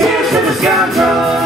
Here's to the scoundrels.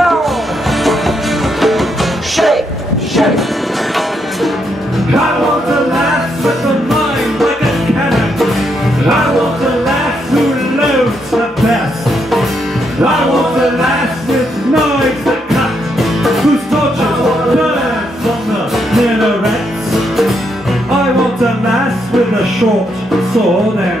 とそうだよ。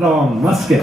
ロンマスケ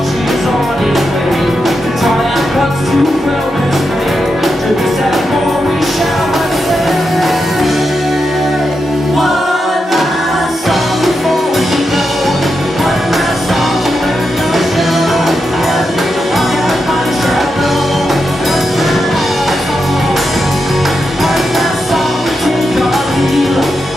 she's on it.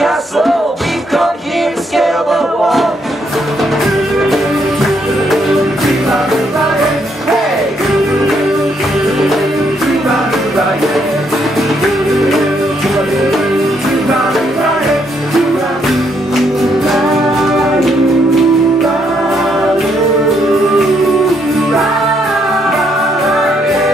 Castle.